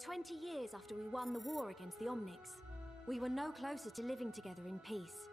20 years after we won the war against the Omnics. We were no closer to living together in peace.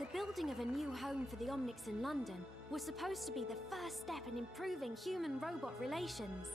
The building of a new home for the Omnics in London was supposed to be the first step in improving human-robot relations.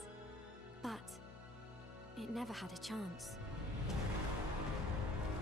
But it never had a chance.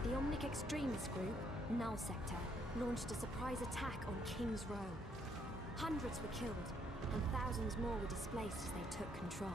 The Omnic extremist group, Null Sector, launched a surprise attack on King's Row. Hundreds were killed, and thousands more were displaced as they took control.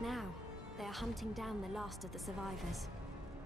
Now, they are hunting down the last of the survivors.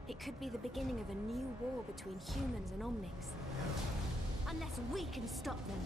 It could be the beginning of a new war between humans and Omnics. Unless we can stop them.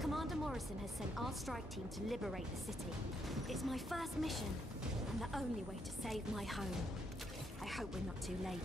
Commander Morrison has sent our strike team to liberate the city. It's my first mission, and the only way to save my home. I hope we're not too late.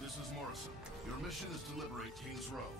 This is Morrison. Your mission is to liberate King's Row.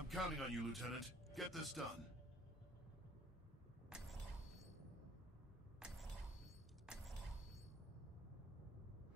I'm counting on you, Lieutenant. Get this done.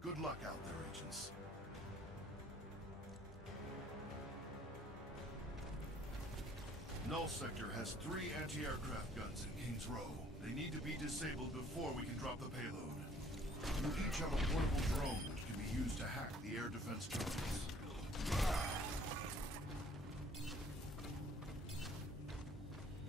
Good luck out there, agents. Null Sector has three anti-aircraft guns in King's Row. They need to be disabled before we can drop the payload. You each have a portable drone which can be used to hack the air defense turrets.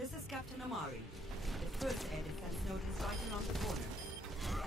This is Captain Amari. The first air defense node is right around the corner.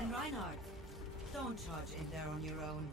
And Reinhardt, don't charge in there on your own.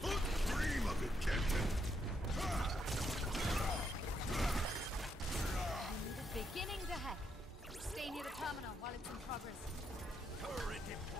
Dream of it, Captain! Beginning to hack. Stay near the terminal while it's in progress.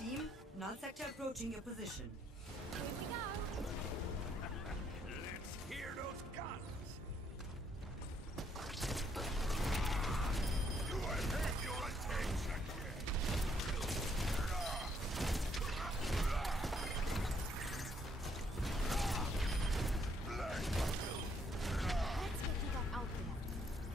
Team, null sector approaching your position.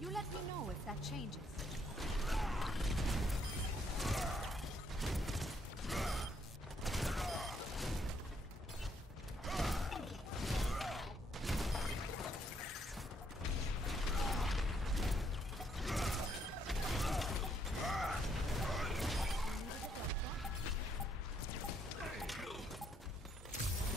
You let me know if that changes.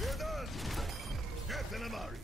We're done! Captain Amari,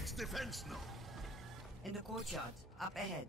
where's next defense node? In the courtyard, up ahead.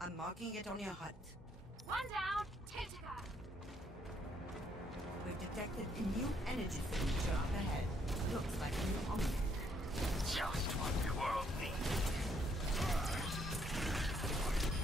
I'm marking it on your HUD. One down, two to. We've detected a new energy signature up ahead. Looks like a new Omni. Just what the world needs.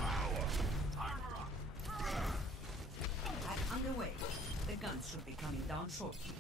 Power! Armor up! Attack underway. The guns should be coming down shortly.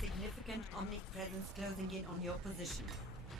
Significant Omnic presence closing in on your position.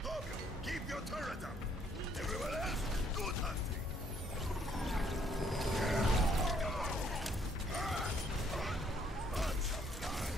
Gogo, keep your turret up! Everyone else, good hunting! Bunch of time!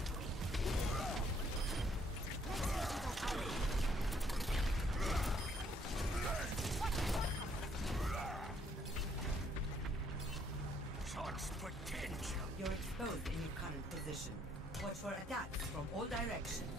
Such potential! You're exposed in your current position. Watch for attacks from all directions.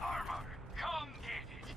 Armor, come get it!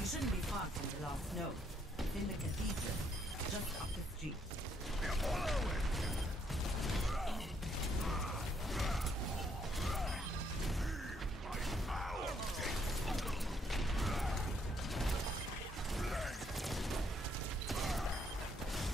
You shouldn't be far from the last node. It's in the cathedral, just up the street. Follow it! My power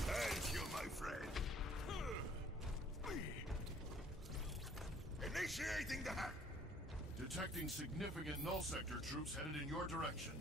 Thank you, my friend. Initiating the hack. Significant null sector troops headed in your direction.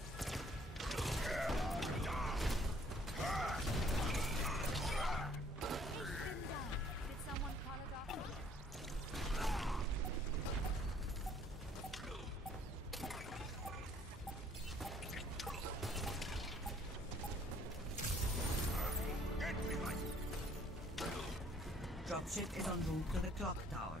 Dropship is en route to the clock tower.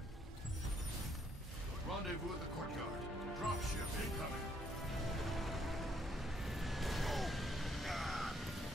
Rendezvous at the courtyard. Dropship incoming.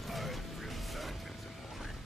Feel that in the morning.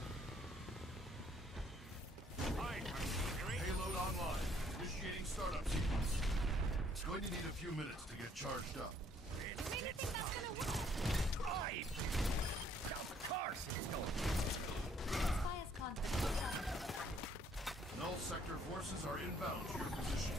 Payload online. Initiating startup sequence. It's going to need a few minutes to get charged up. Forces are inbound to your position.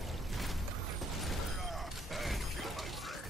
Thank you, my friend.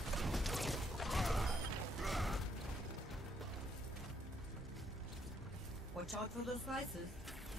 Watch out for those slicers.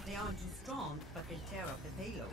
They aren't too strong, but they tear up the payload.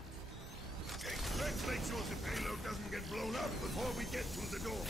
Let's make sure the payload doesn't get blown up before we get through the door.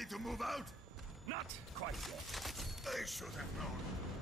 Ready to move out? Not quite yet. I should have known.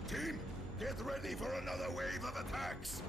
Team, get ready for another wave of attacks!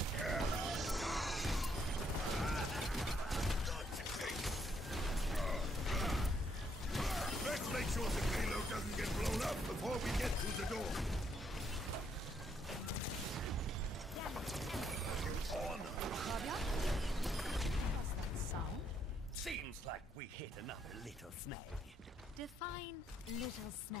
Snag.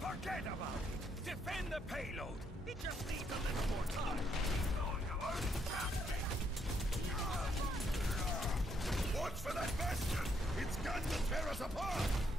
Forget about it! Defend the payload! It just needs a little more time. Watch for that bastion! It's going to tear us apart!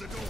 the door!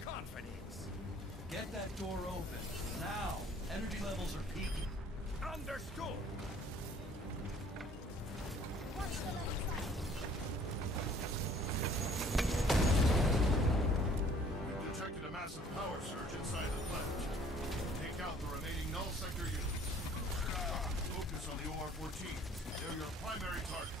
Your primary target.